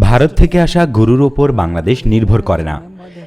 ভারত থেকে আসা গরুর ওপর বাংলাদেশ নির্ভর করে না।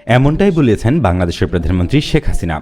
এমনটাই বলেছেন বাংলাদেশের প্রধানমন্ত্রী শেখ হাসিনা।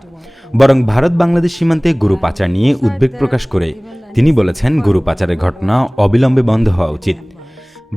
বরং ভারত বাংলাদেশ সীমান্তে গরু পাচার নিয়ে উদ্বেগ প্রকাশ করে তিনি বলেছেন গরু পাচারের ঘটনা অবিলম্বে বন্ধ হওয়া উচিত।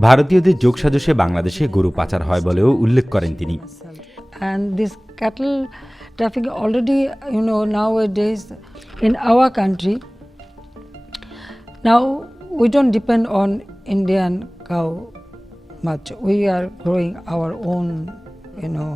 ভারতীয়দের যোগসাজশে বাংলাদেশে গরু পাচার হয় বলেও উল্লেখ করেন তিনি। Now we don't depend on indian cow much. We are growing our own, you know,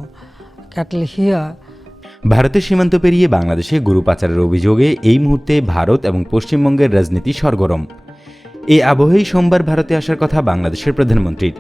cattle here. ভারতের সীমান্ত পেরিয়ে বাংলাদেশে গরু পাচারের অভিযোগে এই মুহূর্তে ভারত এবং পশ্চিমবঙ্গের রাজনীতি সরগরম। এই আবহেই সোমবার ভারতে আসার কথা বাংলাদেশের প্রধানমন্ত্রীর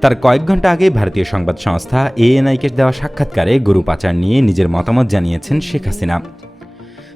তার কয়েক ঘণ্টা আগে ভারতীয় সংবাদ সংস্থা এএনআইকে দেওয়া সাক্ষাৎকারে গরু পাচার নিয়ে নিজের মতামত জানিয়েছেন শেখ হাসিনা।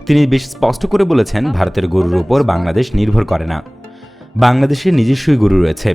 তিনি বেশ স্পষ্ট করে বলেছেন, ভারতের গরুর উপর বাংলাদেশ নির্ভর করে না। বাংলাদেশের নিজস্বই গরু রয়েছে।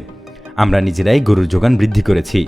আমরা নিজেরাই গরুর যোগান বৃদ্ধি করেছি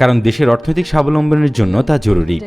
কারণ দেশের অর্থনৈতিক স্বাবলম্বনের জন্য তা জরুরি।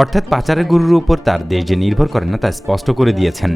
অর্থাৎ পাচারের গরুর উপর তার দেশ যে নির্ভর করে না তা স্পষ্ট করে দিয়েছেন।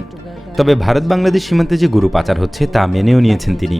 তবে ভারত বাংলাদেশ সীমান্তে যে গরু পাচার হচ্ছে তা মেনেও নিয়েছেন তিনি।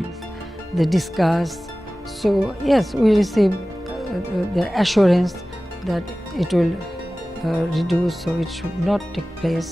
They discuss so yes we receive uh, the assurance that it will uh, reduce so it should not take place.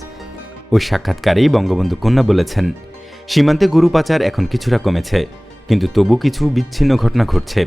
ওই সাক্ষাৎকারেই বঙ্গবন্ধু কন্যা বলেছেন সীমান্তে গরু পাচার এখন কিছুটা কমেছে, কিন্তু তবু কিছু বিচ্ছিন্ন ঘটনা ঘটছে,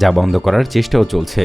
যা বন্ধ করার চেষ্টাও চলছে।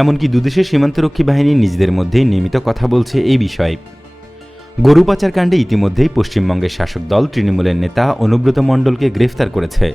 এমনকি দুদেশের সীমান্তরক্ষী বাহিনী নিজেদের মধ্যে নিয়মিত কথা বলছে এই বিষয়ে। গরু পাচার কাণ্ডে ইতিমধ্যেই পশ্চিমবঙ্গের শাসক দল তৃণমূলের নেতা অনুব্রত মণ্ডলকে গ্রেফতার করেছে,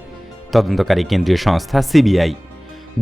তদন্তকারী কেন্দ্রীয় সংস্থা সিবিআই।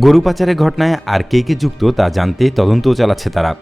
গরু পাচারের ঘটনায় আর কে কে যুক্ত তা জানতে তদন্তও চালাচ্ছে তারা।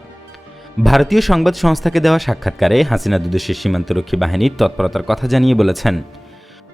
ভারতীয় সংবাদ সংস্থাকে দেওয়া সাক্ষাৎকারে হাসিনা দুদেশের সীমান্তরক্ষী বাহিনীর তৎপরতার কথা জানিয়ে বলেছেন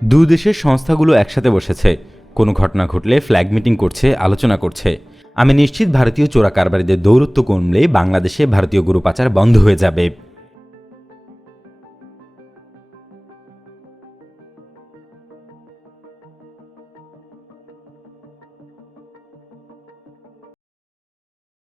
দু দেশের সংস্থাগুলো একসাথে বসেছে। কোনো ঘটনা ঘটলে ফ্ল্যাগ মিটিং করছে, আলোচনা করছে। আমি নিশ্চিত ভারতীয় চোরা কারবারিদের দৌরত্ব কমলে বাংলাদেশে ভারতীয় গরু পাচার বন্ধ হয়ে যাবে।